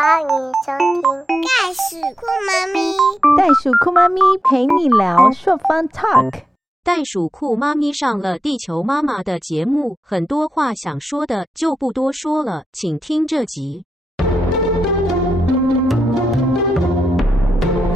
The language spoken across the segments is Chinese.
欢迎收听《袋鼠酷妈咪》。袋鼠酷妈咪陪你聊朔方 Talk。袋鼠酷妈咪上了地球妈妈的节目，很多话想说的就不多说了，请听这集。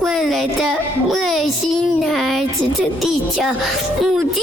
未来的外星孩子的地球母地。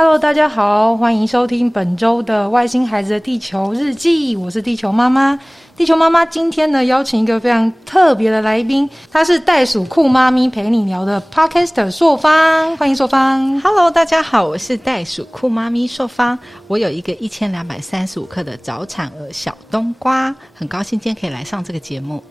Hello，大家好，欢迎收听本周的《外星孩子的地球日记》，我是地球妈妈。地球妈妈今天呢，邀请一个非常特别的来宾，她是袋鼠酷妈咪陪你聊的 Podcaster 朔方，欢迎朔方。Hello，大家好，我是袋鼠酷妈咪朔方。我有一个一千两百三十五克的早产儿小冬瓜，很高兴今天可以来上这个节目。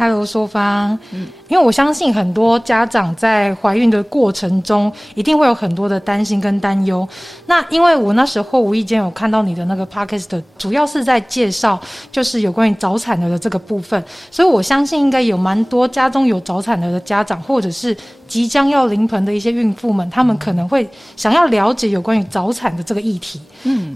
Hello，朔方。嗯，因为我相信很多家长在怀孕的过程中，一定会有很多的担心跟担忧。那因为我那时候无意间有看到你的那个 podcast，主要是在介绍就是有关于早产儿的这个部分，所以我相信应该有蛮多家中有早产儿的家长，或者是即将要临盆的一些孕妇们，他们可能会想要了解有关于早产的这个议题。嗯，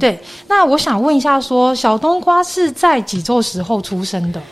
对，那我想问一下说小冬瓜是在几周时候出生的？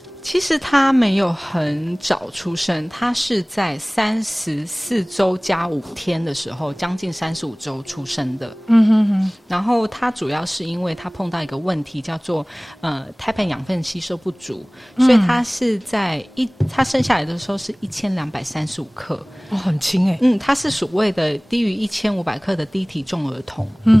其实他没有很早出生，他是在三十四周加五天的时候，将近三十五周出生的。嗯哼哼。然后他主要是因为他碰到一个问题，叫做呃胎盘养分吸收不足，所以他是在一他生下来的时候是一千两百三十五克。哦，很轻哎、嗯，他是所谓的低于一千五百克的低体重儿童。嗯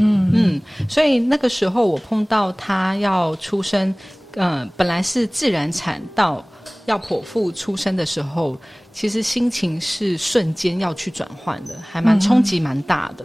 嗯嗯，所以那个时候我碰到他要出生，嗯、本来是自然产到要剖腹出生的时候，其实心情是瞬间要去转换的，还蛮冲击蛮大的。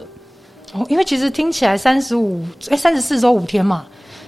哦，因为其实听起来三十五哎三十四周五天嘛，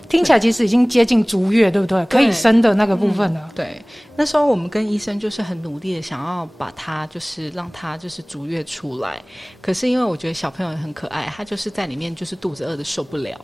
听起来其实已经接近足月，对不对？可以生的那个部分了。对，那时候我们跟医生就是很努力的想要把他就是让他就是逐月出来，可是因为我觉得小朋友很可爱，他就是在里面就是肚子饿的受不了，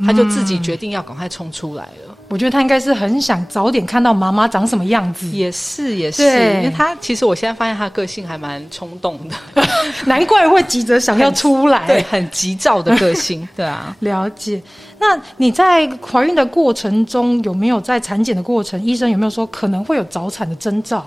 他就自己决定要赶快冲出来了。我觉得他应该是很想早点看到妈妈长什么样子，也是也是，因为他其实我现在发现他个性还蛮冲动的，难怪会急着想要出来。对，很急躁的个性，对啊。了解。那你在怀孕的过程中，有没有在产检的过程，医生有没有说可能会有早产的征兆？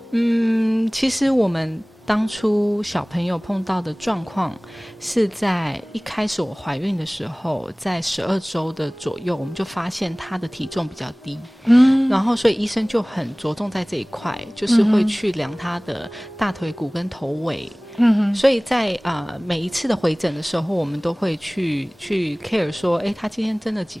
嗯，其实我们当初小朋友碰到的状况是在一开始我怀孕的时候，在十二周的左右，我们就发现他的体重比较低，嗯，然后所以医生就很着重在这一块，就是会去量他的大腿骨跟头围。嗯哼，所以在啊、呃每一次的回诊的时候，我们都会去去 care 说，哎，他今天增了几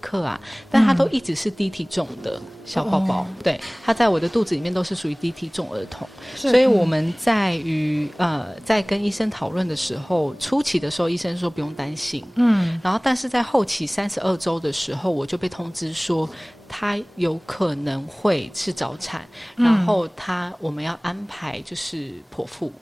克啊？但他都一直是低体重的小宝宝，哦。对，他在我的肚子里面都是属于低体重儿童。所以我们在于呃在跟医生讨论的时候，初期的时候医生说不用担心，嗯。然后但是在后期三十二周的时候，我就被通知说。他有可能会是早产，嗯。然后他我们要安排就是剖腹，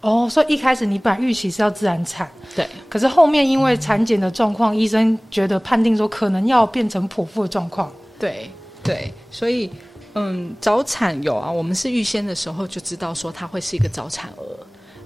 哦，所以一开始你本来预期是要自然产，对，可是后面因为产检的状况，医生觉得判定说可能要变成剖腹的状况。对对，所以嗯，早产有啊，我们是预先的时候就知道说它会是一个早产儿，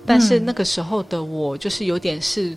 但是那个时候的我就是有点是。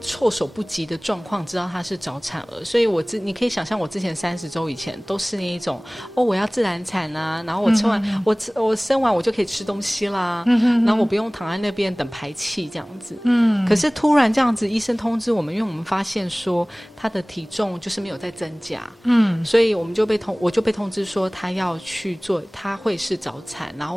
措手不及的状况，知道他是早产儿，所以我之你可以想象，我之前三十周以前都是那一种哦，我要自然产啊，然后我吃完、我吃我生完我就可以吃东西啦，嗯然后我不用躺在那边等排气这样子，嗯，可是突然这样子，医生通知我们，因为我们发现说他的体重就是没有在增加，嗯。所以我们就被通，我就被通知说他要去做，他会是早产，然后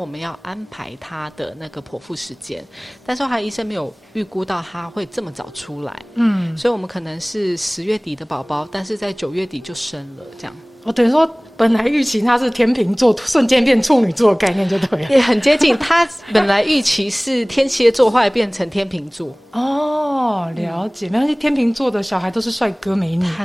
我们要安排他的那个剖腹时间。但是后来医生没有预估到他会这么早出来，嗯，所以我们可能是十月底的宝宝，但是在九月底就生了，这样我等于说本来预期他是天秤座，瞬间变处女座的概念就对了。也很接近。他本来预期是天蝎座，后来变成天秤座，哦，了解，没关系，天秤座的小孩都是帅哥美女，他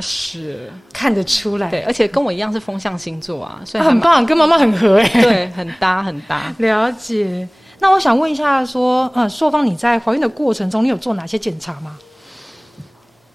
是看得出来。对，而且跟我一样是风象星座啊，所以啊很棒，跟妈妈很合哎。对，很搭很搭。了解。那我想问一下，说，呃，硕芳，你在怀孕的过程中，你有做哪些检查吗？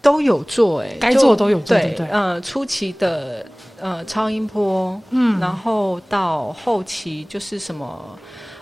都有做哎、该做都有做对对呃，初期的呃超音波，嗯然后到后期就是什么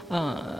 呃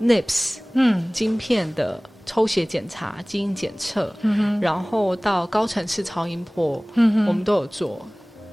NIPS 嗯晶片的抽血检查、基因检测，嗯哼然后到高层次超音波，嗯哼，我们都有做。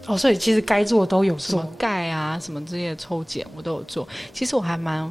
哦，所以其实该做的都有什么做。钙啊，什么这些抽检我都有做。其实我还蛮，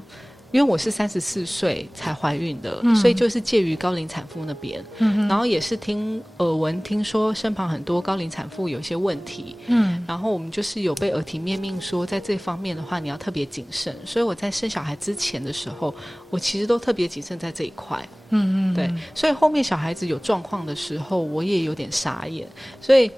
因为我是三十四岁才怀孕的，嗯。所以就是介于高龄产妇那边，嗯然后也是听耳闻，听说身旁很多高龄产妇有一些问题，嗯。然后我们就是有被耳提面命说，在这方面的话你要特别谨慎。所以我在生小孩之前的时候，我其实都特别谨慎在这一块。嗯嗯，对，所以后面小孩子有状况的时候，我也有点傻眼。所以，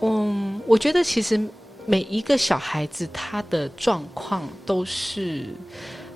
嗯，我觉得其实每一个小孩子他的状况都是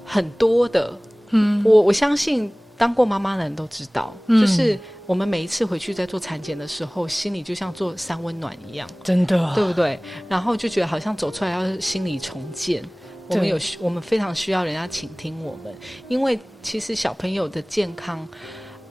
很多的。嗯我我相信当过妈妈的人都知道，嗯就是我们每一次回去在做产检的时候，心里就像做三温暖一样，真的，对不对？然后就觉得好像走出来要心理重建。我们有需，我们非常需要人家倾听我们，因为其实小朋友的健康，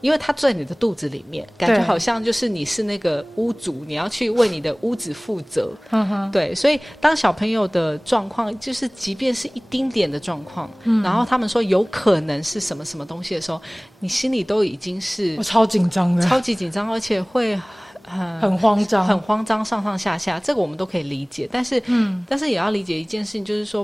因为他住在你的肚子里面，感觉好像就是你是那个屋主，你要去为你的屋子负责。嗯哼，对，所以当小朋友的状况，就是即便是一丁点的状况，嗯。然后他们说有可能是什么什么东西的时候，你心里都已经是我超紧张的，超级紧张，而且会很很慌张，很慌张，上上下下，这个我们都可以理解。但是，嗯。但是也要理解一件事情，就是说，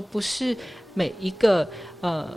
不是每一个呃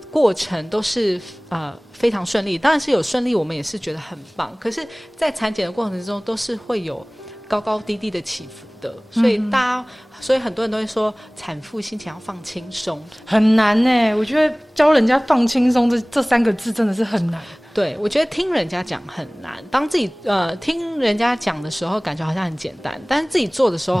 过程都是呃非常顺利。当然是有顺利，我们也是觉得很棒。可是，在产检的过程中，都是会有高高低低的起伏的。所以大家，所以很多人都会说，产妇心情要放轻松。很难呢。我觉得教人家放轻松这这三个字真的是很难。对，我觉得听人家讲很难，当自己呃听人家讲的时候，感觉好像很简单，但是自己做的时候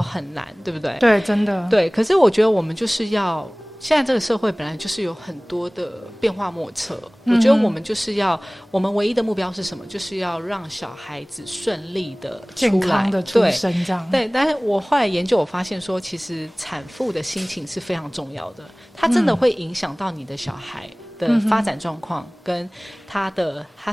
很难，对不对？对，真的，对，可是我觉得我们就是要，现在这个社会本来就是有很多的变化莫测。我觉得我们就是要，我们唯一的目标是什么？就是要让小孩子顺利的健出来康的出对生这样。对，但是我后来研究，我发现说，其实产妇的心情是非常重要的，它真的嗯会影响到你的小孩的发展状况，跟他的他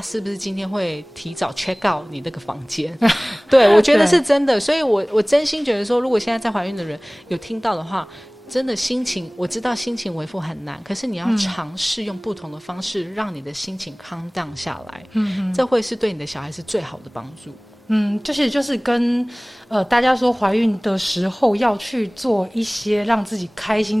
是不是今天会提早 check out 你那个房间。对，我觉得是真的，所以我我真心觉得说，如果现在在怀孕的人有听到的话。真的心情，我知道心情维护很难，可是你要嗯尝试用不同的方式，让你的心情 calm down 下来，嗯，这会是对你的小孩是最好的帮助。嗯，就是就是跟呃大家说怀孕的时候要去做一些让自己开心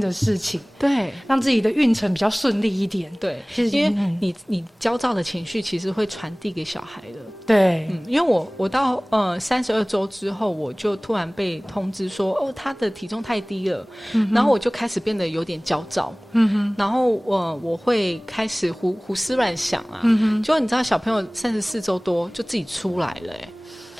的事情，对，让自己的孕程比较顺利一点。对，其实因为嗯。你你焦躁的情绪其实会传递给小孩的。对，嗯，因为我我到呃三十二周之后，我就突然被通知说，哦，他的体重太低了，然后我就开始变得有点焦躁，嗯哼，然后我、呃、我会开始胡胡思乱想啊。嗯哼，结果你知道，小朋友三十四周多就自己出来了、哎，这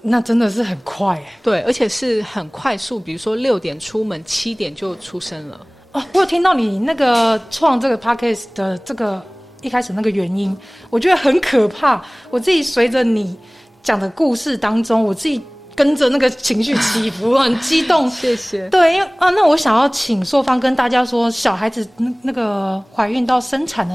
那真的是很快哎。对，而且是很快速，比如说六点出门，七点就出生了。哦，我有听到你那个创这个 podcast 的这个一开始那个原因，我觉得很可怕。我自己随着你讲的故事当中，我自己跟着那个情绪起伏，很激动。谢谢。对，因为啊，那我想要请硕芳跟大家说，小孩子那那个怀孕到生产的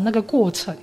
那个过程。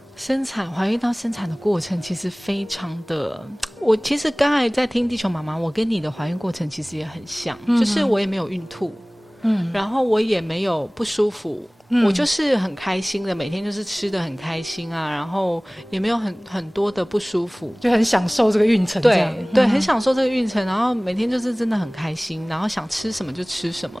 生产怀孕到生产的过程其实非常的，我其实刚才在听地球妈妈，我跟你的怀孕过程其实也很像，就是我也没有孕吐，嗯。然后我也没有不舒服，嗯。我就是很开心的，每天就是吃的很开心啊，然后也没有很很多的不舒服。就很享受这个孕程，对对，嗯很享受这个孕程，然后每天就是真的很开心，然后想吃什么就吃什么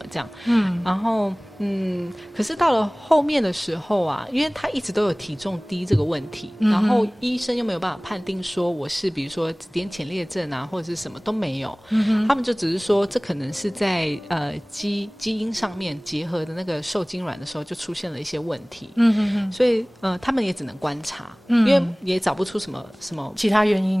这样，嗯。然后嗯，可是到了后面的时候啊，因为他一直都有体重低这个问题，嗯然后医生又没有办法判定说我是比如说癫痫裂症啊，或者是什么都没有，嗯他们就只是说这可能是在呃基基因上面结合的那个受精卵的时候就出现了一些问题，嗯嗯嗯，所以呃他们也只能观察，嗯。因为也找不出什么什么其他原因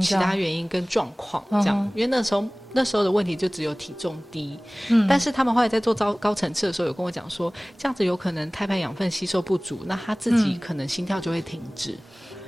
其，他原因跟状况这样，嗯因为那时候那时候的问题就只有体重低，嗯。但是他们后来在做高高层次的时候，有跟我讲说，这样子有可能胎盘养分吸收不足，那他自己嗯。可能心跳就会停止。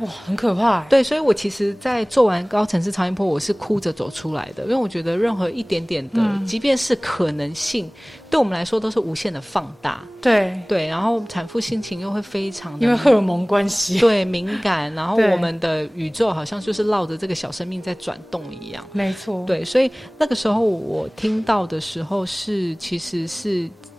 哇，很可怕欸。对，所以我其实，在做完高层次超音波，我是哭着走出来的，因为我觉得任何一点点的，嗯即便是可能性，对我们来说都是无限的放大。对，对，然后产妇心情又会非常的因为荷尔蒙关系。对敏感，然后我们的宇宙好像就是绕着这个小生命在转动一样。没错，对，所以那个时候我听到的时候是其实是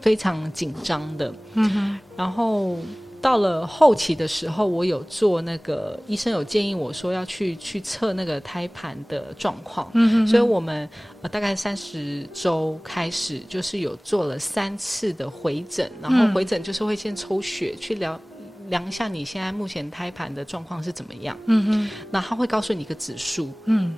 非常紧张的，嗯哼，然后到了后期的时候，我有做那个医生有建议我说要去去测那个胎盘的状况，嗯所以我们呃大概三十周开始就是有做了三次的回诊，然后回诊就是会先抽血去量量一下你现在目前胎盘的状况是怎么样，嗯嗯，那他会告诉你一个指数，嗯，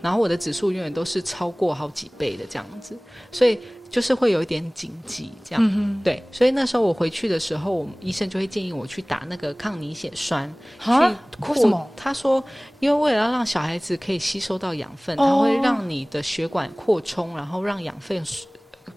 然后我的指数永远都是超过好几倍的这样子，所以。就是会有一点紧急，这样对，所以那时候我回去的时候，我们医生就会建议我去打那个抗凝血栓。去为什么？他说，因为为了要让小孩子可以吸收到养分，它会让你的血管扩充，然后让养分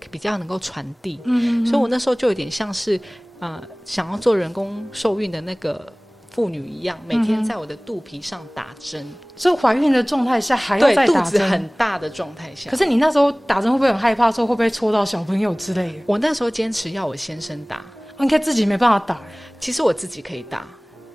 比较能够传递。嗯，所以我那时候就有点像是呃，想要做人工受孕的那个。妇女一样，每天在我的肚皮上打针。所以怀孕的状态下还要在，肚子很大的状态下。可是你那时候打针会不会很害怕？说会不会戳到小朋友之类的？我那时候坚持要我先生打，应该自己没办法打。其实我自己可以打，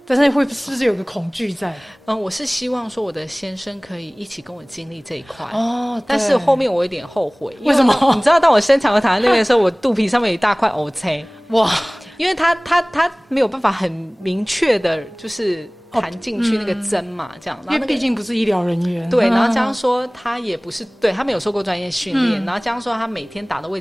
但是会是不是有个恐惧在？嗯，我是希望说我的先生可以一起跟我经历这一块哦。但是后面我有点后悔，为什么？你知道，当我生产和躺在那边的时候，我肚皮上面有一大块 O C 哇。因为他他他没有办法很明确的，就是弹进去那个针嘛，这样。因为毕竟不是医疗人员。对，然后加上说他也不是对他没有受过专业训练，然后加上说他每天打的位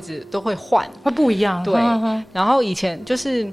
置都会换，会不一样。对，然后以前就是。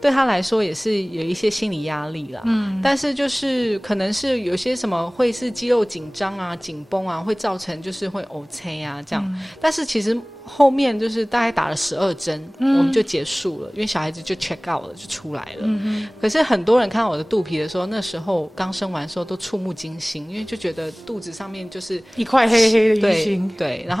对他来说也是有一些心理压力啦，嗯，但是就是可能是有些什么会是肌肉紧张啊、紧绷啊，会造成就是会 O C 啊这样，但是其实后面就是大概打了十二针，我们就结束了，因为小孩子就 check out 了，就出来了。嗯可是很多人看到我的肚皮的时候，那时候刚生完的时候都触目惊心，因为就觉得肚子上面就是一块黑黑的淤青，对，然后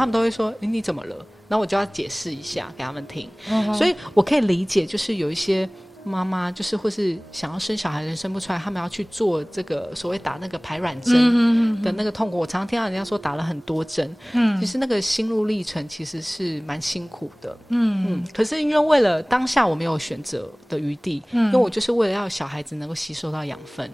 他们都会说：“你怎么了？”然后我就要解释一下给他们听，所以我可以理解，就是有一些。妈妈就是或是想要生小孩人生不出来，他们要去做这个所谓打那个排卵针的那个痛苦。我常常听到人家说打了很多针，嗯，其实那个心路历程其实是蛮辛苦的，嗯嗯。可是因为为了当下我没有选择的余地，嗯，因为我就是为了要小孩子能够吸收到养分，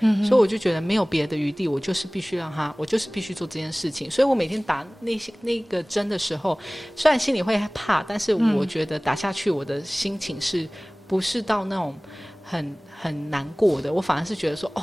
嗯，所以我就觉得没有别的余地，我就是必须让他，我就是必须做这件事情。所以我每天打那些那个针的时候，虽然心里会怕，但是我觉得打下去我的心情是。不是到那种很很难过的，我反而是觉得说，哦，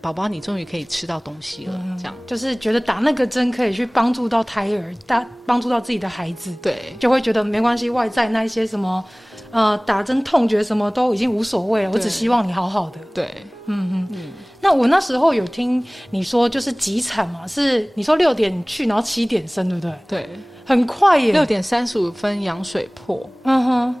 宝宝你终于可以吃到东西了，这样。就是觉得打那个针可以去帮助到胎儿，打帮助到自己的孩子，对，就会觉得没关系，外在那一些什么，呃，打针痛觉什么都已经无所谓了，我只希望你好好的，对，嗯。嗯。那我那时候有听你说，就是急产嘛，是你说六点去，然后七点生，对不对？对，很快耶，六点三十五分羊水破，嗯哼，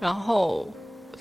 然后。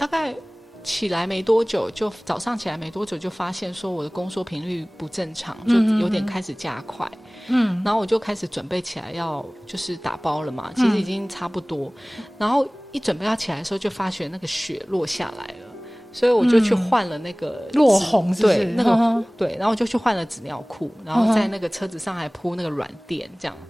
大概起来没多久，就早上起来没多久就发现说我的宫缩频率不正常，就有点开始加快。嗯，然后我就开始准备起来要就是打包了嘛，其实已经差不多。然后一准备要起来的时候，就发觉那个血落下来了，所以我就去换了那个落红，对那个对，然后我就去换了纸尿裤，然后在那个车子上还铺那个软垫，这样。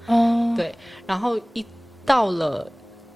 哦，对，然后一到了。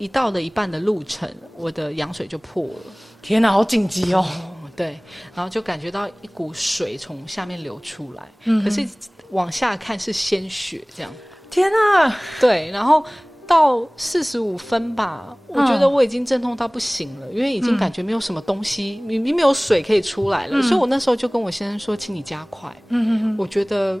一到了一半的路程，我的羊水就破了。天哪，好紧急哦！对，然后就感觉到一股水从下面流出来，嗯，可是往下看是鲜血，这样。天哪！对，然后。到四十五分吧，我觉得我已经阵痛到不行了，因为已经感觉没有什么东西，明明没有水可以出来了，所以我那时候就跟我先生说，请你加快。嗯嗯嗯，我觉得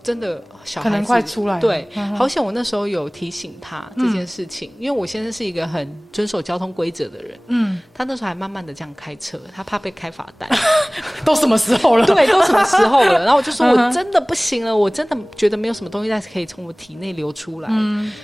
真的小孩子快出来，对，好险我那时候有提醒他这件事情，因为我先生是一个很遵守交通规则的人，嗯，他那时候还慢慢的这样开车，他怕被开罚单。都什么时候了？对，都什么时候了？然后我就说我真的不行了，我真的觉得没有什么东西再可以从我体内流出来，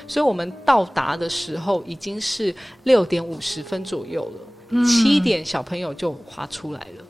所以我们到达。的时候已经是六点五十分左右了，七点小朋友就滑出来了。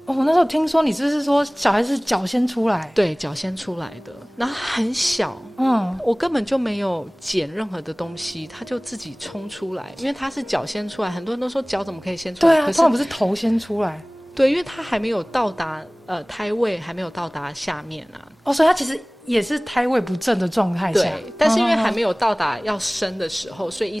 哦，那时候听说你就是说小孩子脚先出来？对，脚先出来的，然后很小，嗯，我根本就没有捡任何的东西，他就自己冲出来，因为他是脚先出来。很多人都说脚怎么可以先出来？对啊，通常不是头先出来。对，因为他还没有到达呃胎位，还没有到达下面啊。哦，所以他其实。也是胎位不正的状态下，对，但是因为还没有到达要生的时候，所以医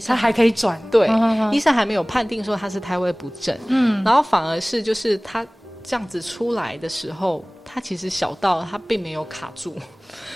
生他还可以转，对，医生还没有判定说他是胎位不正，嗯，然后反而是就是他这样子出来的时候，他其实小到他并没有卡住，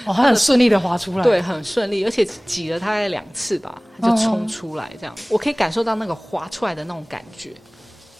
哦，他很顺利的滑出来，对，很顺利，而且挤了大概两次吧，他就冲出来这样，我可以感受到那个滑出来的那种感觉。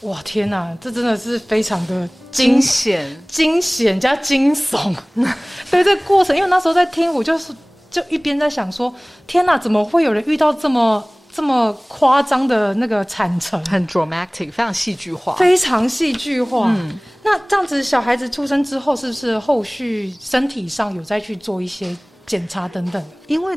哇天哪，这真的是非常的惊惊险，惊险加惊悚。对这个过程，因为那时候在听，我就是就一边在想说，天哪，怎么会有人遇到这么这么夸张的那个产程？很 dramatic，非常戏剧化。非常戏剧化。嗯那这样子，小孩子出生之后，是不是后续身体上有再去做一些检查等等？因为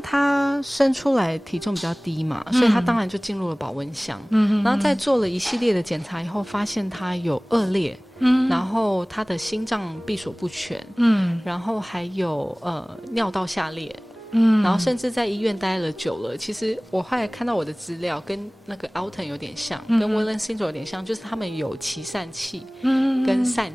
他生出来体重比较低嘛，所以他当然就进入了保温箱。嗯然后在做了一系列的检查以后，发现他有恶劣，嗯。然后他的心脏闭锁不全，嗯。然后还有呃尿道下裂，嗯。然后甚至在医院待了久了。其实我后来看到我的资料，跟那个 Alton 有点像，嗯跟 Willen syndrome 有点像，就是他们有脐疝气嗯。跟疝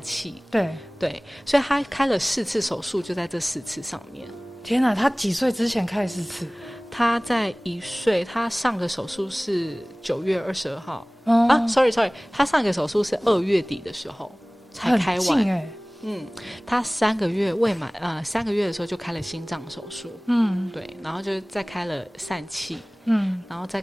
气，对，对，所以他开了四次手术，就在这四次上面。天哪，他几岁之前开始吃？他在一岁，他上个手术是九月二十二号、哦。啊，sorry sorry，他上个手术是二月底的时候才开完，嗯，他三个月未满呃三个月的时候就开了心脏手术，嗯。对，然后就再开了疝气，嗯，然后再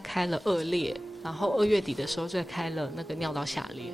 开了二裂，然后二月底的时候再开了那个尿道下裂。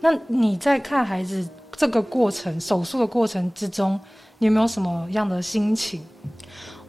那你在看孩子这个过程手术的过程之中，你有没有什么样的心情？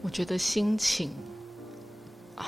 我觉得心情啊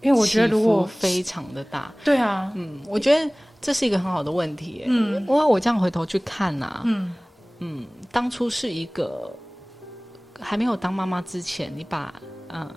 因为我觉得如果非常的大，对啊，嗯，我觉得这是一个很好的问题。耶，嗯。因为我这样回头去看呐、嗯。嗯，当初是一个还没有当妈妈之前，你把嗯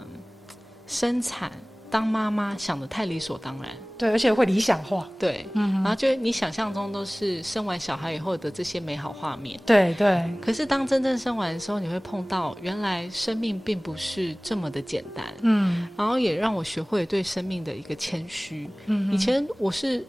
生产当妈妈想的太理所当然，对，而且会理想化，对，嗯然后就是你想象中都是生完小孩以后的这些美好画面。对对，可是当真正生完的时候，你会碰到原来生命并不是这么的简单，嗯然后也让我学会对生命的一个谦虚。嗯以前我是，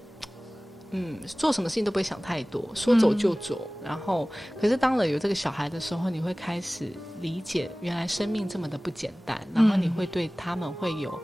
嗯，做什么事情都不会想太多，说走就走。然后，可是当了有这个小孩的时候，你会开始理解，原来生命这么的不简单。然后你会对他们会有，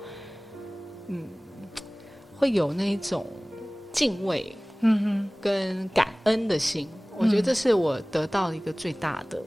嗯，会有那一种敬畏嗯哼跟感恩的心。我觉得这是我得到一个最大的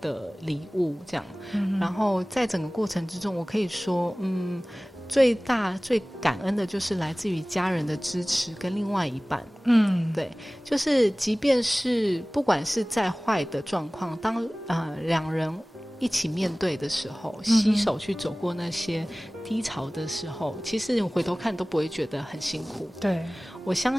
的礼物，这样。嗯然后在整个过程之中，我可以说，嗯，最大最感恩的就是来自于家人的支持跟另外一半。嗯对，就是即便是不管是再坏的状况，当呃两人一起面对的时候，携手去走过那些低潮的时候，其实你回头看都不会觉得很辛苦。对，我相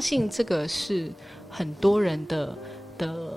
信这个是很多人的的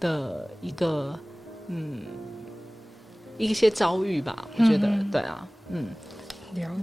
的一个嗯一些遭遇吧，我觉得、嗯对啊，嗯。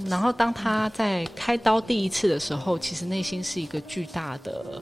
然后当他在开刀第一次的时候，其实内心是一个巨大的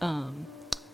嗯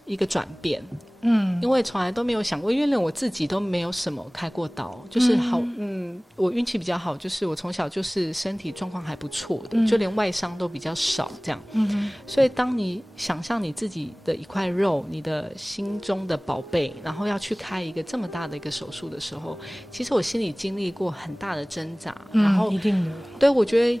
一个转变，嗯。因为从来都没有想过，因为连我自己都没有什么开过刀，就是好，嗯，我运气比较好，就是我从小就是身体状况还不错的，嗯。就连外伤都比较少，这样。嗯所以，当你想象你自己的一块肉，你的心中的宝贝，然后要去开一个这么大的一个手术的时候，其实我心里经历过很大的挣扎，然后嗯，一定的，对，我觉得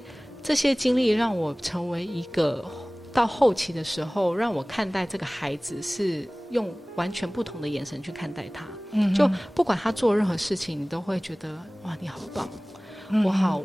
这些经历让我成为一个到后期的时候，让我看待这个孩子是用完全不同的眼神去看待他。嗯，就不管他做任何事情，你都会觉得哇，你好棒，嗯我好，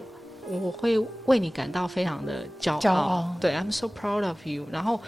我会为你感到非常的骄傲。骄傲对，I'm so proud of you。然后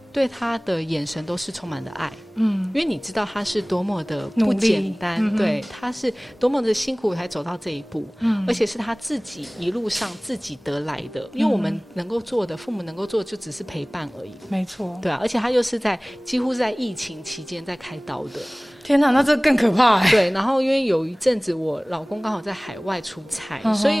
对他的眼神都是充满的爱。嗯。因为你知道他是多么的不简单，嗯对，他是多么的辛苦才走到这一步，嗯。而且是他自己一路上自己得来的。因为我们能够做的，父母能够做的就只是陪伴而已，没错，对啊，而且他又是在几乎是在疫情期间在开刀的，天哪，那这更可怕哎，对。然后因为有一阵子我老公刚好在海外出差，嗯所以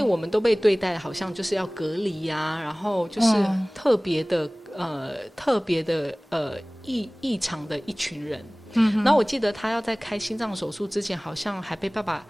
我们都被对待好像就是要隔离呀、然后就是嗯。特别的、呃特别的呃异异常的一群人。嗯然后我记得他要在开心脏手术之前，好像还被爸爸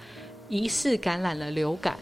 疑似感染了流感，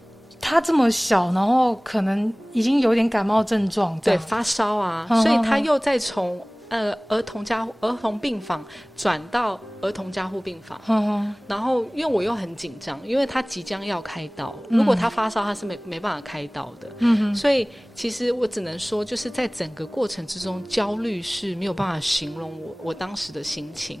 他这么小，然后可能已经有点感冒症状，对发烧啊，嗯。所以他又再从呃儿童加护儿童病房转到儿童加护病房。嗯哼，然后因为我又很紧张，因为他即将要开刀，嗯如果他发烧，他是没没办法开刀的。嗯哼，所以其实我只能说，就是在整个过程之中，焦虑是没有办法形容我我当时的心情。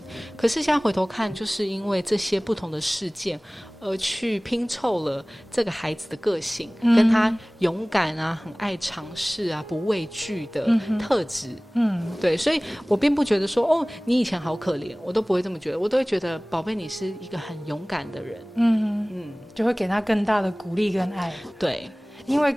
可是现在回头看，就是因为这些不同的事件，而去拼凑了这个孩子的个性，嗯。跟他勇敢啊、很爱尝试啊、不畏惧的特质。嗯，对，所以我并不觉得说哦，你以前好可怜，我都不会这么觉得，我都会觉得宝贝，你是一个很勇敢的人。嗯，嗯，就会给他更大的鼓励跟爱。对，因为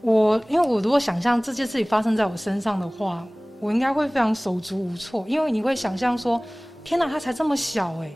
我因为我如果想象这件事情发生在我身上的话，我应该会非常手足无措，因为你会想象说，天哪，他才这么小哎，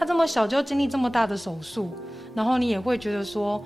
他这么小就要经历这么大的手术，然后你也会觉得说，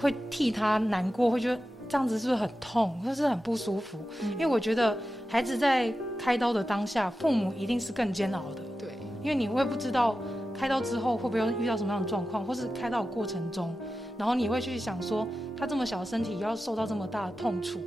会替他难过，会觉得这样子是不是很痛，或是很不舒服？因为我觉得孩子在开刀的当下，父母一定是更煎熬的。对，因为你会不知道开刀之后会不会遇到什么样的状况，或是开刀的过程中，然后你会去想说，他这么小的身体要受到这么大的痛楚。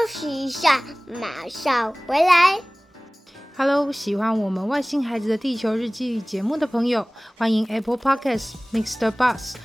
休息一下，马上回来。Hello，喜欢我们外星孩子的地球日记节目的朋友，欢迎 Apple Podcasts Mr. Bus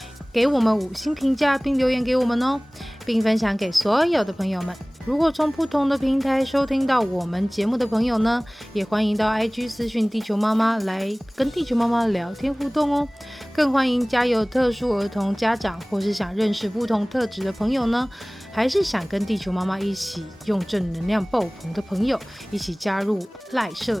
给我们五星评价并留言给我们哦，并分享给所有的朋友们。如果从不同的平台收听到我们节目的朋友呢，也欢迎到 IG 私讯地球妈妈来跟地球妈妈聊天互动哦。更欢迎家有特殊儿童家长或是想认识不同特质的朋友呢，还是想跟地球妈妈一起用正能量爆棚的朋友，一起加入赖社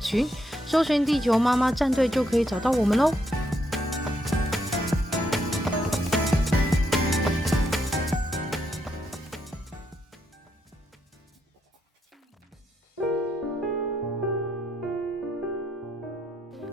群，搜寻地球妈妈战队就可以找到我们喽。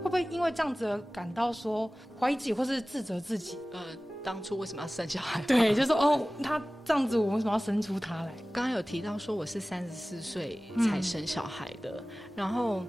会不会因为这样子而感到说怀疑自己，或是自责自己？呃，当初为什么要生小孩？对，就说哦，他这样子，我为什么要生出他来？刚刚有提到说我是三十四岁才生小孩的，然后，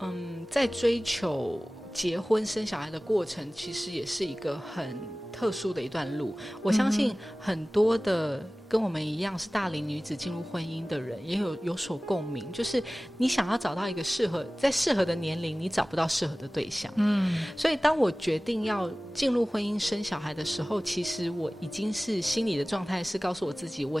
嗯，在追求结婚生小孩的过程，其实也是一个很特殊的一段路。我相信很多的跟我们一样是大龄女子进入婚姻的人，也有有所共鸣，就是你想要找到一个适合在适合的年龄，你找不到适合的对象。嗯。所以，当我决定要进入婚姻生小孩的时候，其实我已经是心理的状态是告诉我自己，我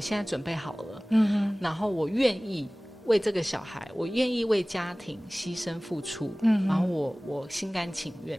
现在准备好了，嗯哼。然后我愿意为这个小孩，我愿意为家庭牺牲付出，嗯然后我我心甘情愿。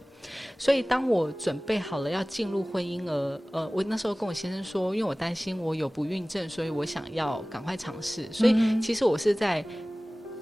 所以，当我准备好了要进入婚姻而呃，我那时候跟我先生说，因为我担心我有不孕症，所以我想要赶快尝试。所以，嗯其实我是在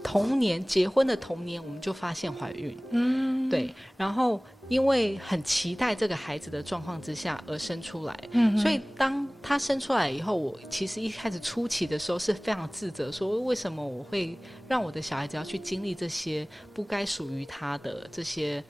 同年结婚的同年，我们就发现怀孕。嗯，对，然后因为很期待这个孩子的状况之下而生出来，嗯所以当他生出来以后，我其实一开始初期的时候是非常自责，说为什么我会让我的小孩子要去经历这些不该属于他的这些。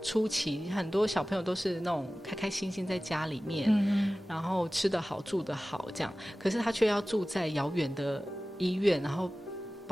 初期很多小朋友都是那种开开心心在家里面，嗯然后吃得好住得好这样，可是他却要住在遥远的医院，然后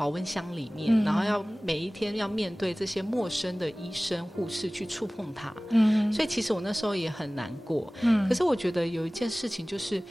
保温箱里面，嗯。然后要每一天要面对这些陌生的医生护士去触碰他，嗯。所以其实我那时候也很难过。嗯。可是我觉得有一件事情就是。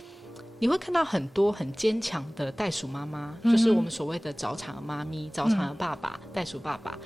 你会看到很多很坚强的袋鼠妈妈，嗯就是我们所谓的早产的妈咪、早产的爸爸、袋鼠爸爸，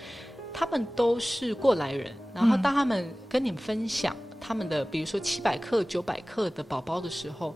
他们都是过来人。然后当他们跟你分享他们的，比如说七百克、九百克的宝宝的时候，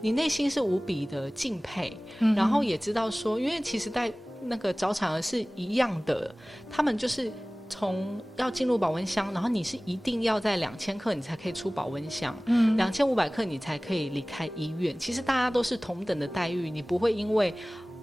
你内心是无比的敬佩，嗯然后也知道说，因为其实在那个早产儿是一样的，他们就是从要进入保温箱，然后你是一定要在两千克你才可以出保温箱，嗯两千五百克你才可以离开医院。其实大家都是同等的待遇，你不会因为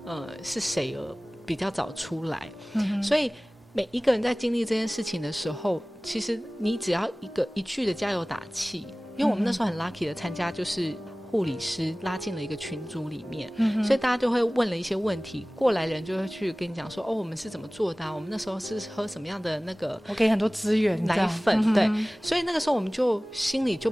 呃是谁而比较早出来，嗯所以。每一个人在经历这件事情的时候，其实你只要一个一句的加油打气，因为我们那时候很 lucky 的参加，就是护理师拉进了一个群组里面，嗯所以大家就会问了一些问题，过来人就会去跟你讲说，哦，我们是怎么做的、啊？我们那时候是喝什么样的那个我给很多资源，奶粉？对，嗯所以那个时候我们就心里就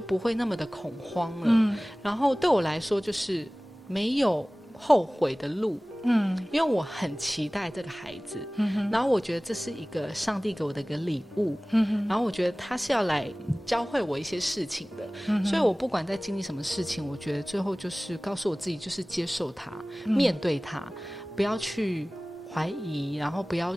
不会那么的恐慌了。嗯然后对我来说，就是没有后悔的路，嗯。因为我很期待这个孩子，嗯哼。然后我觉得这是一个上帝给我的一个礼物，嗯哼。然后我觉得他是要来教会我一些事情的，嗯哼。所以我不管在经历什么事情，我觉得最后就是告诉我自己，就是接受他，嗯。面对他，不要去怀疑，然后不要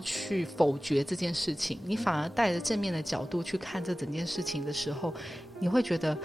去否决这件事情，你反而带着正面的角度去看这整件事情的时候，你会觉得。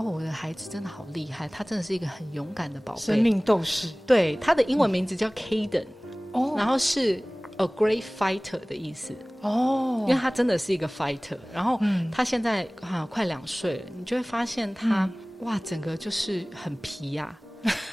哦，我的孩子真的好厉害，他真的是一个很勇敢的宝贝。生命斗士对，他的英文名字叫 Caden，、哦然后是 a great fighter 的意思，哦因为他真的是一个 fighter。然后嗯他现在啊快两岁了，你就会发现他、哇，整个就是很皮呀、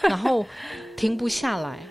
然后停不下来。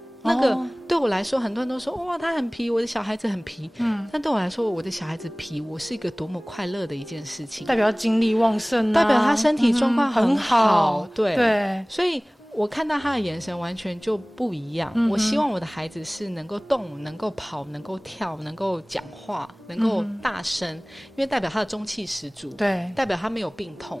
那个哦。对我来说，很多人都说哇，他很皮，我的小孩子很皮。嗯，但对我来说，我的小孩子皮，我是一个多么快乐的一件事情。代表精力旺盛、啊，代表他身体状况嗯很很好对。对，所以我看到他的眼神完全就不一样。嗯我希望我的孩子是能够动、能够跑、能够跳、能够讲话、能够大声，因为代表他的中气十足，对，代表他没有病痛。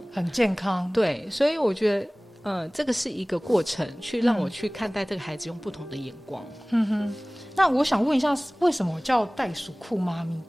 很健康，对，所以我觉得，呃，这个是一个过程，去让我去看待这个孩子，用不同的眼光。嗯哼。那我想问一下，为什么叫袋鼠酷妈咪？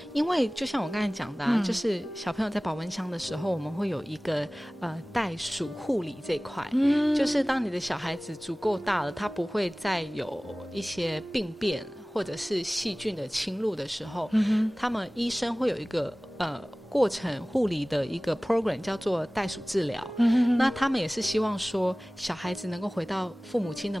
因为就像我刚才讲的、啊，嗯就是小朋友在保温箱的时候，我们会有一个呃袋鼠护理这一块，嗯就是当你的小孩子足够大了，他不会再有一些病变或者是细菌的侵入的时候，嗯他们医生会有一个呃过程护理的一个 program 叫做袋鼠治疗。哼，那他们也是希望说，小孩子能够回到父母亲的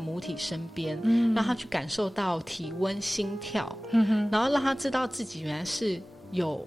母体身边，让他去感受到体温、心跳，嗯哼，然后让他知道自己原来是有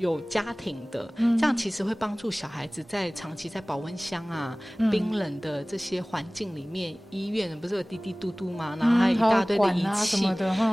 有家庭的，嗯这样其实会帮助小孩子在长期在保温箱啊、嗯冰冷的这些环境里面，医院不是有滴滴嘟嘟吗？然后还有一大堆的仪器。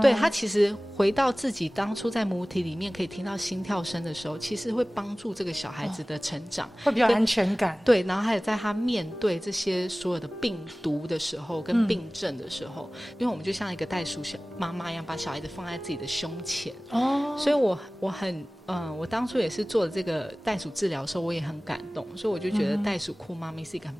对他其实回到自己当初在母体里面可以听到心跳声的时候，其实会帮助这个小孩子的成长。会比较安全感。对，然后还有在他面对这些所有的病毒的时候，跟嗯病症的时候，因为我们就像一个袋鼠小妈妈一样，把小孩子放在自己的胸前，哦，所以我我很嗯，我当初也是做这个袋鼠治疗的时候，我也很感动，所以我就觉得袋鼠酷妈咪是一个很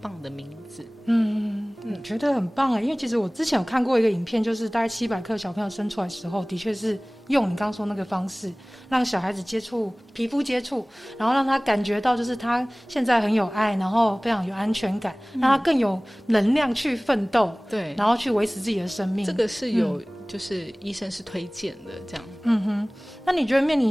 棒的名字。嗯，我觉得很棒啊，因为其实我之前有看过一个影片，就是大概七百克小朋友生出来的时候，的确是用你刚刚说那个方式，让小孩子接触皮肤接触，然后让他感觉到就是他现在很有爱，然后非常有安全感，让他更有能量去奋斗，对，然后去维持自己的生命。这个是有，就是医生是推荐的这样。嗯哼，那你觉得面临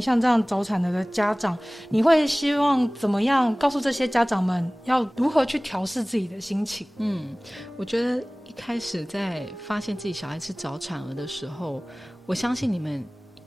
像这样早产的的家长，你会希望怎么样告诉这些家长们要如何去调试自己的心情？嗯，我觉得一开始在发现自己小孩是早产儿的时候，我相信你们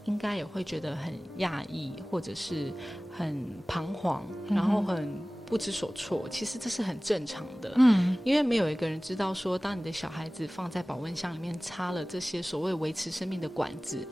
应该也会觉得很讶异，或者是很彷徨，然后很不知所措。其实这是很正常的，嗯因为没有一个人知道说，当你的小孩子放在保温箱里面插了这些所谓维持生命的管子，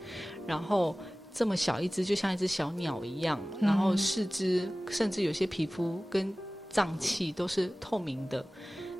然后。这么小一只，就像一只小鸟一样，然后四肢甚至有些皮肤跟脏器都是透明的，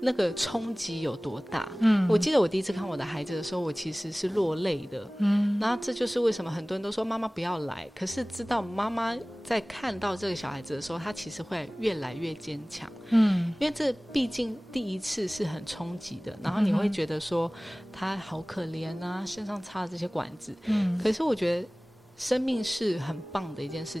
那个冲击有多大？嗯我记得我第一次看我的孩子的时候，我其实是落泪的。嗯然后这就是为什么很多人都说妈妈不要来，可是知道妈妈在看到这个小孩子的时候，她其实会越来越坚强，嗯因为这毕竟第一次是很冲击的。然后你会觉得说他好可怜啊，身上插了这些管子。嗯可是我觉得生命是很棒的一件事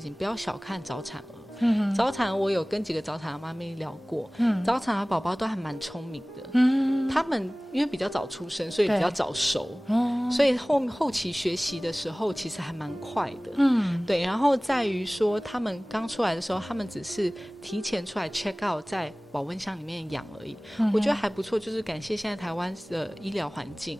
情，不要小看早产儿。嗯早产我有跟几个早产的妈咪聊过，嗯。早产的宝宝都还蛮聪明的。嗯。他们因为比较早出生，所以比较早熟，哦。所以后后期学习的时候其实还蛮快的。嗯。对，然后在于说他们刚出来的时候，他们只是提前出来 check out 在保温箱里面养而已，我觉得还不错。就是感谢现在台湾的医疗环境，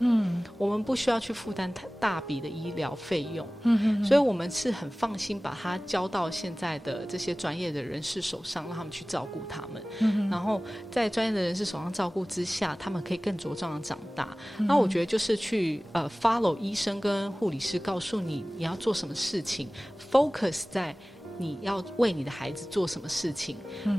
嗯我们不需要去负担太大笔的医疗费用，嗯所以我们是很放心把它交到现在的这些专业的人士手上，让他们去照顾他们。嗯然后在专业的人士手上照顾之下，他们可以更茁壮的长大。嗯那我觉得就是去呃 follow 医生跟护理师告诉你你要做什么事情，focus 在你要为你的孩子做什么事情，嗯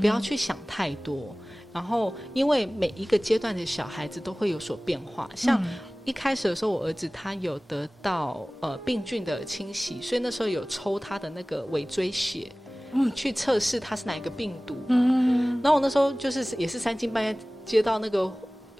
不要去想太多。然后，因为每一个阶段的小孩子都会有所变化，像嗯。一开始的时候，我儿子他有得到呃病菌的侵袭，所以那时候有抽他的那个尾椎血，嗯，去测试他是哪一个病毒。嗯。然后我那时候就是也是三更半夜接到那个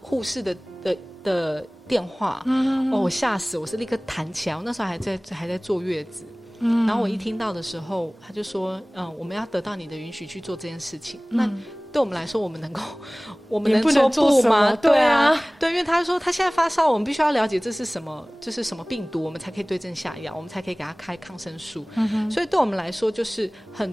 护士的的的电话，嗯。哦，我吓死，我是立刻弹起来，我那时候还在还在坐月子。嗯然后我一听到的时候，他就说：“嗯，我们要得到你的允许去做这件事情。那对我们来说，我们能够，我们能说做不吗？对啊对，因为他说他现在发烧，我们必须要了解这是什么，这是什么病毒，我们才可以对症下药，我们才可以给他开抗生素。所以对我们来说，就是很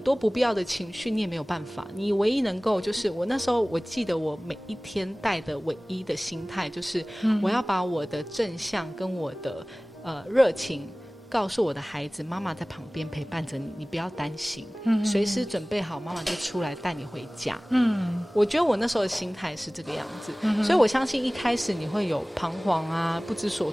多不必要的情绪，你也没有办法。你唯一能够就是我那时候，我记得我每一天带的唯一的心态，就是我要把我的正向跟我的呃热情。告诉我的孩子，妈妈在旁边陪伴着你，你不要担心，随时准备好，妈妈就出来带你回家。嗯。我觉得我那时候的心态是这个样子，所以我相信一开始你会有彷徨啊、不知所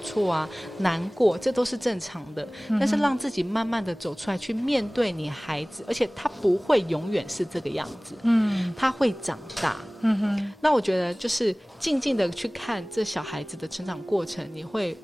措啊、难过，这都是正常的。但是让自己慢慢的走出来，去面对你孩子，而且他不会永远是这个样子，嗯。他会长大。嗯哼，那我觉得就是静静的去看这小孩子的成长过程，你会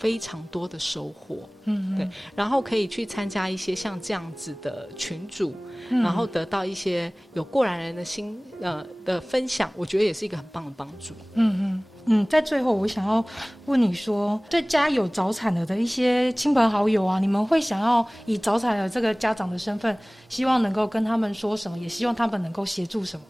非常多的收获。嗯对，然后可以去参加一些像这样子的群组，嗯然后得到一些有过来人的心呃的分享，我觉得也是一个很棒的帮助。嗯嗯嗯，在最后我想要问你说，对家有早产儿的一些亲朋好友啊，你们会想要以早产儿这个家长的身份，希望能够跟他们说什么，也希望他们能够协助什么？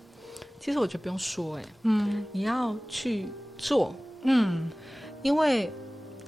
其实我觉得不用说、哎，嗯你要去做，嗯因为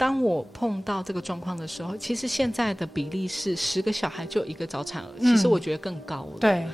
当我碰到这个状况的时候，其实现在的比例是十个小孩就有一个早产儿，嗯其实我觉得更高了。对，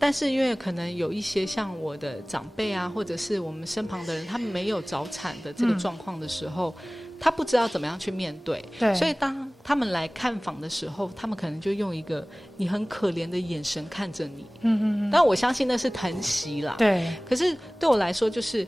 但是因为可能有一些像我的长辈啊，或者是我们身旁的人，他们没有早产的这个嗯状况的时候，他不知道怎么样去面对。对所以当他们来看访的时候，他们可能就用一个你很可怜的眼神看着你。嗯嗯嗯，但我相信那是疼惜啦。。对，可是对我来说，就是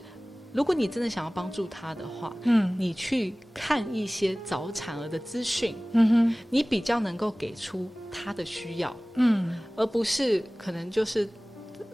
如果你真的想要帮助他的话，嗯你去看一些早产儿的资讯，嗯哼你比较能够给出他的需要。嗯而不是可能就是，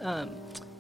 嗯、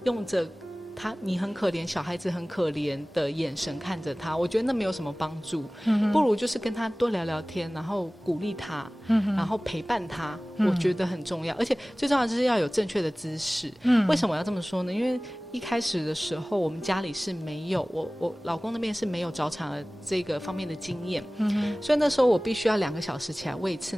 用着他你很可怜，小孩子很可怜的眼神看着他，我觉得那没有什么帮助。嗯不如就是跟他多聊聊天，然后鼓励他，嗯然后陪伴他，嗯我觉得很重要。而且最重要的就是要有正确的姿势。嗯为什么我要这么说呢？因为一开始的时候，我们家里是没有我我老公那边是没有早产儿这个方面的经验，嗯哼。所以那时候我必须要两个小时起来喂一次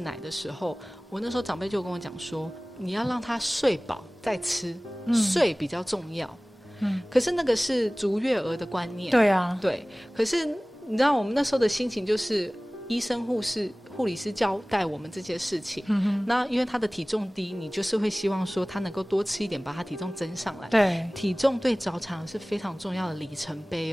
奶的时候，我那时候长辈就跟我讲说，你要让他睡饱再吃，睡比较重要。嗯。可是那个是足月儿的观念，对啊，对。可是你知道我们那时候的心情就是，医生、护士、护理师交代我们这些事情。那因为他的体重低，你就是会希望说他能够多吃一点，把他体重增上来。对，体重对早产是非常重要的里程碑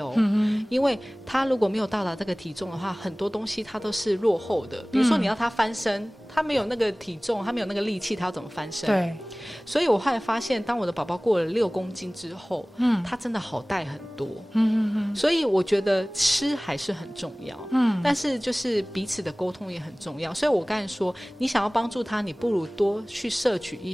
哦。嗯因为他如果没有到达这个体重的话，很多东西他都是落后的。比如说嗯你要他翻身，他没有那个体重，他没有那个力气，他要怎么翻身？。对，所以我后来发现，当我的宝宝过了六公斤之后，嗯他真的好带很多。嗯嗯嗯所以我觉得吃还是很重要。嗯但是就是彼此的沟通也很重要，所以我刚才说，你想要帮助他，你不如多去摄取一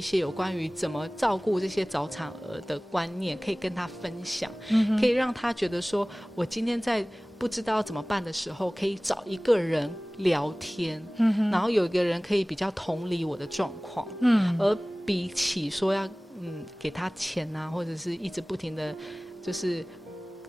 些有关于怎么照顾这些早产儿的观念，可以跟他分享，嗯可以让他觉得说，我今天在不知道怎么办的时候，可以找一个人聊天，嗯然后有一个人可以比较同理我的状况，嗯而比起说要嗯给他钱啊，或者是一直不停的就是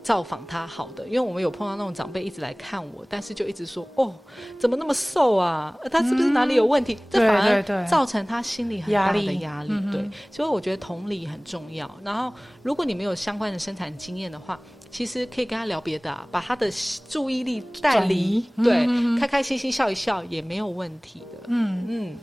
造访他好的，因为我们有碰到那种长辈一直来看我，但是就一直说哦怎么那么瘦啊，呃他是不是哪里有问题？这反而造成他心里很大的压力压力。对，所以我觉得同理很重要。然后如果你没有相关的生产经验的话。其实可以跟他聊别的、啊，把他的注意力带离，对，嗯开开心心笑一笑也没有问题的。嗯，嗯，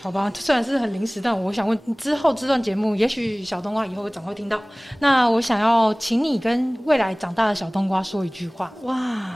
好吧，虽然是很临时，但我想问，之后这段节目，也许小冬瓜以后会总会听到。那我想要请你跟未来长大的小冬瓜说一句话。哇，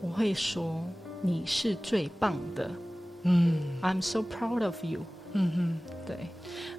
我会说你是最棒的嗯，I'm so proud of you。嗯嗯，对，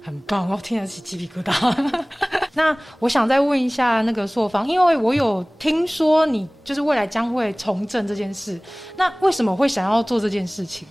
很棒，我听得起鸡皮疙瘩。那我想再问一下那个朔方，因为我有听说你就是未来将会从政这件事，那为什么会想要做这件事情？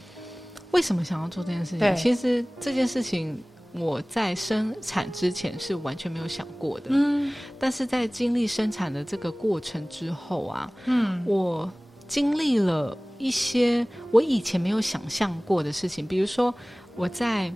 为什么想要做这件事对情？其实这件事情我在生产之前是完全没有想过的，嗯但是在经历生产的这个过程之后啊，嗯我经历了一些我以前没有想象过的事情，比如说我在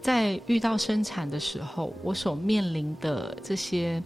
在遇到生产的时候，我所面临的这些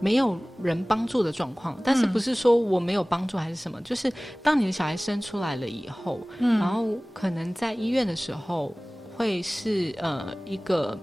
没有人帮助的状况，但是不是说我没有帮助还是什么，就是当你的小孩生出来了以后，嗯然后可能在医院的时候会是呃一个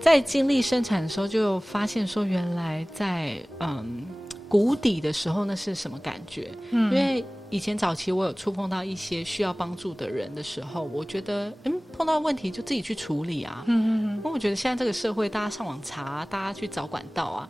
在经历生产的时候，就发现说，原来在嗯谷底的时候，那是什么感觉？嗯，因为以前早期我有触碰到一些需要帮助的人的时候，我觉得嗯碰到问题就自己去处理啊。嗯嗯嗯。因为我觉得现在这个社会，大家上网查，大家去找管道啊。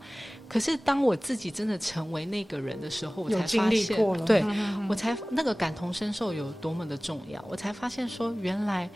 可是当我自己真的成为那个人的时候，我才发现，对，我才那个感同身受有多么的重要。我才发现说，原来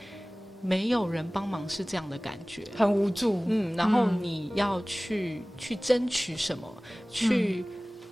没有人帮忙是这样的感觉，很无助。嗯，然后你要去去争取什么，去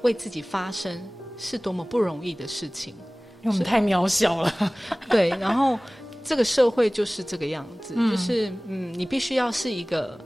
为自己发声，是多么不容易的事情。因为我们太渺小了。对，然后这个社会就是这个样子，就是嗯，你必须要是一个。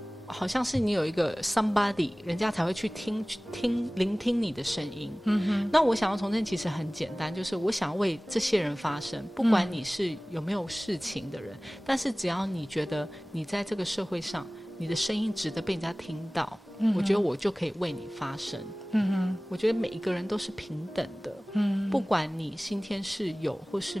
好像是你有一个 somebody，人家才会去听、听、聆听你的声音。嗯哼。那我想要重生，其实很简单，就是我想要为这些人发声，不管你是有没有事情的人，但是只要你觉得你在这个社会上。你的声音值得被人家听到，我觉得我就可以为你发声。嗯哼，我觉得每一个人都是平等的。嗯，不管你今天是有或是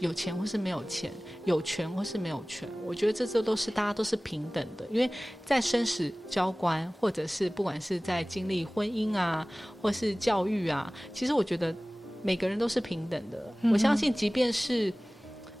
有钱或是没有钱，有权或是没有权，我觉得这这都是大家都是平等的。因为在生死交关，或者是不管是在经历婚姻啊，或是教育啊，其实我觉得每个人都是平等的。我相信，即便是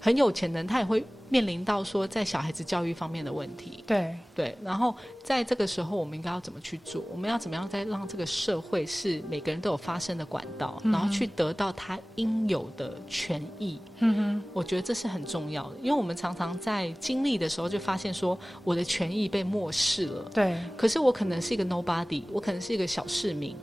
很有钱的人，他也会。面临到说在小孩子教育方面的问题，对对，然后在这个时候，我们应该要怎么去做？我们要怎么样再让这个社会是每个人都有发声的管道，然后去得到他应有的权益？嗯哼，我觉得这是很重要的，因为我们常常在经历的时候就发现说，我的权益被漠视了。对，可是我可能是一个 nobody，我可能是一个小市民，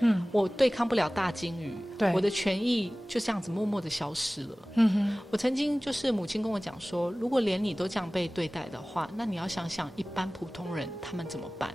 嗯，我对抗不了大鲸鱼，对，我的权益就这样子默默的消失了。嗯哼，我曾经就是母亲跟我讲说，如果如果连你都这样被对待的话，那你要想想一般普通人他们怎么办？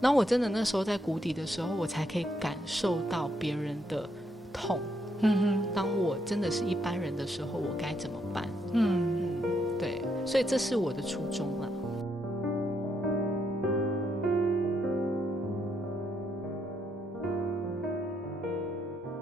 那我真的那时候在谷底的时候，我才可以感受到别人的痛。嗯哼，当我真的是一般人的时候，我该怎么办？嗯嗯，对，所以这是我的初衷了。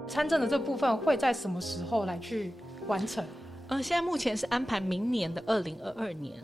参政的这部分会在什么时候来去完成？呃，现在目前是安排明年的二零二二年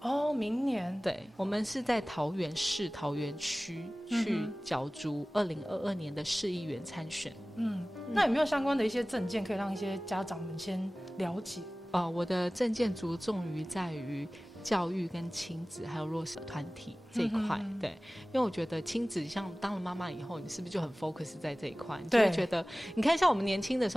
哦，明年对，我们是在桃园市桃园区去角逐二零二二年的市议员参选。嗯，那有没有相关的一些证件可以让一些家长们先了解？哦，我的证件着重于在于。教育跟亲子还有弱势团体这一块，对，因为我觉得亲子像当了妈妈以后，你是不是就很 focus 在这一块？你就会觉得，你看像我们年轻的时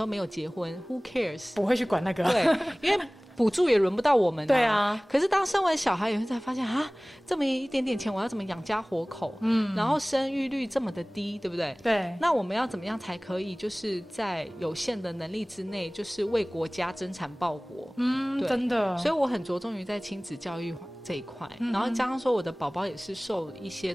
候没有结婚，Who cares？不会去管那个，对，因为。补助也轮不到我们，对啊。可是当生完小孩以后，才发现啊，这么一点点钱，我要怎么养家活口？嗯。然后生育率这么的低，对不对？对。那我们要怎么样才可以，就是在有限的能力之内，就是为国家增产报国？嗯，真的。所以我很着重于在亲子教育这一块，然后加上说我的宝宝也是受一些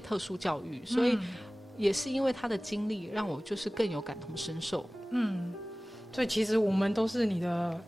特殊教育，所以也是因为他的经历，让我就是更有感同身受。嗯。所以其实我们都是你的。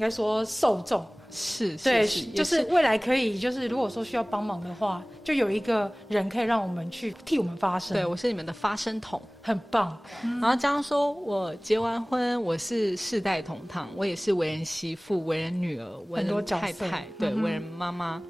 应该说受众是，对，就是未来可以，就是如果说需要帮忙的话，就有一个人可以让我们去替我们发声。对我是你们的发声筒，很棒。然后加上说我结完婚，我是世代同堂，我也是为人媳妇、为人女儿、为人太太，对，为人妈妈。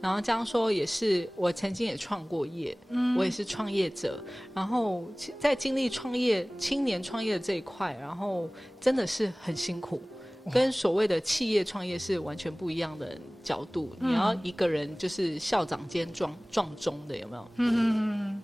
然后这样说也是，我曾经也创过业，嗯，我也是创业者。然后在经历创业、青年创业的这一块，然后真的是很辛苦。跟所谓的企业创业是完全不一样的角度。你要一个人就是校长兼壮壮中的有没有？嗯嗯嗯。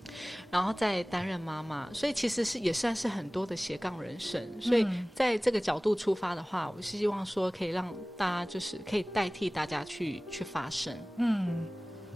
然后再担任妈妈，所以其实是也算是很多的斜杠人生。所以在这个角度出发的话，我是希望说可以让大家就是可以代替大家去去发声。嗯，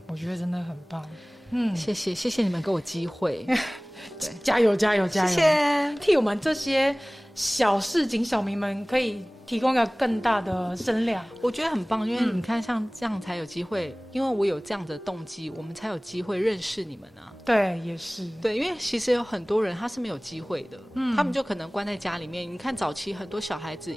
我觉得真的很棒。嗯，谢谢谢谢你们给我机会。加油加油加油！谢谢替我们这些小市井小民们可以。提供一个更大的声量，我觉得很棒，因为你看，像这样才有机会，因为我有这样的动机，我们才有机会认识你们啊。对，也是。对，因为其实有很多人他是没有机会的，嗯，他们就可能关在家里面。你看早期很多小孩子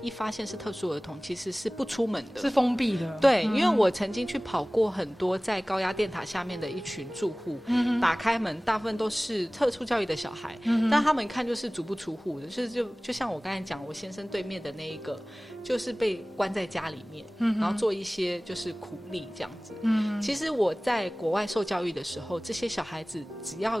一发现是特殊儿童，其实是不出门的，是封闭的。对，因为我曾经去跑过很多在高压电塔下面的一群住户，嗯，打开门，大部分都是特殊教育的小孩，嗯，但他们一看就是足不出户的，就是就就像我刚才讲，我先生对面的那一个，就是被关在家里面，嗯，然后做一些就是苦力这样子，嗯，其实我在国外受教育的时候，这些小孩子只要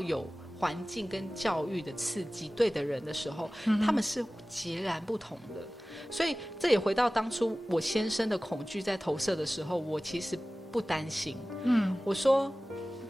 有环境跟教育的刺激，对的人的时候，他们是截然不同的。所以这也回到当初我先生的恐惧在投射的时候，我其实不担心。嗯，我说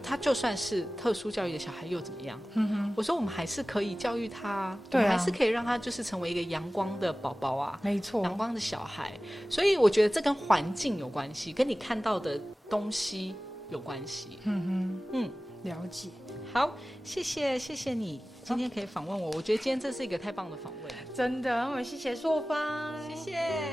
他就算是特殊教育的小孩又怎么样？嗯哼，我说我们还是可以教育他，我们还是可以让他就是成为一个阳光的宝宝啊，没错，阳光的小孩。所以我觉得这跟环境有关系，跟你看到的东西有关系。嗯哼，嗯，了解。好，谢谢，谢谢你今天可以访问我。我觉得今天这是一个太棒的访问，真的。我们谢谢硕方，谢谢，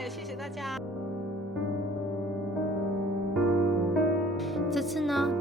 谢谢大家。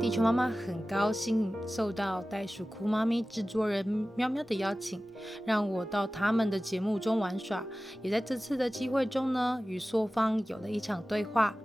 地球妈妈很高兴受到袋鼠哭妈咪制作人喵喵的邀请，让我到他们的节目中玩耍。也在这次的机会中呢，与朔方有了一场对话。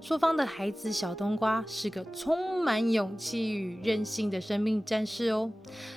朔方的孩子小冬瓜是个充满勇气与韧性的生命战士哦。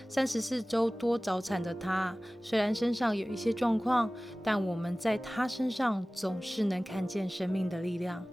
三十四周多早产的他，虽然身上有一些状况，但我们在他身上总是能看见生命的力量。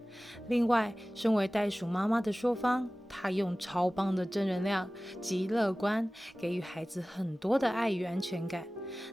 另外，身为袋鼠妈妈的说方，她用超棒的正能量及乐观，给予孩子很多的爱与安全感。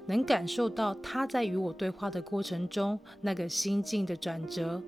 能感受到他在与我对话的过程中那个心境的转折，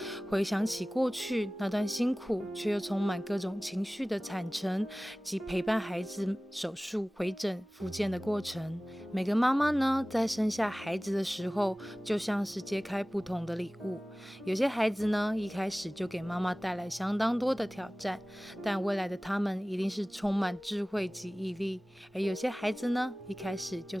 回想起过去那段辛苦却又充满各种情绪的产程及陪伴孩子手术、回诊、复健的过程。每个妈妈呢，在生下孩子的时候，就像是揭开不同的礼物。有些孩子呢，一开始就给妈妈带来相当多的挑战，但未来的他们一定是充满智慧及毅力；而有些孩子呢，一开始就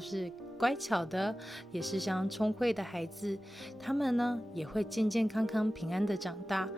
是乖巧的，也是像聪慧的孩子，他们呢也会健健康康、平安的长大。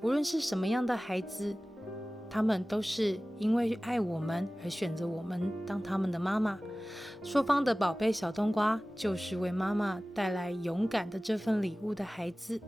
无论是什么样的孩子，他们都是因为爱我们而选择我们当他们的妈妈。朔方的宝贝小冬瓜，就是为妈妈带来勇敢的这份礼物的孩子。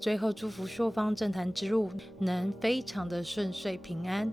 最后，祝福朔方政坛之路能非常的顺遂平安，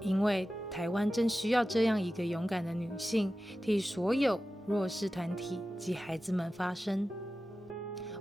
因为台湾正需要这样一个勇敢的女性，替所有。弱势团体及孩子们发声。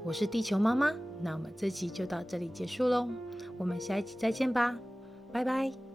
我是地球妈妈，那我们这集就到这里结束喽，我们下一集再见吧，拜拜。